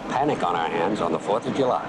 panic on our hands on the 4th of July.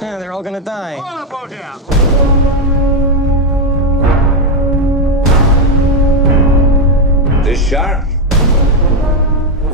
Yeah, they're all gonna die. This shark?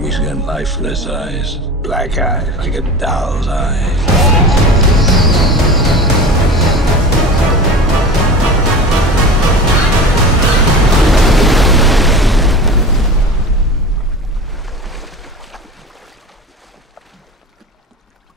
He's got lifeless eyes, black eyes, like a doll's eyes.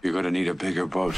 You're gonna need a bigger boat.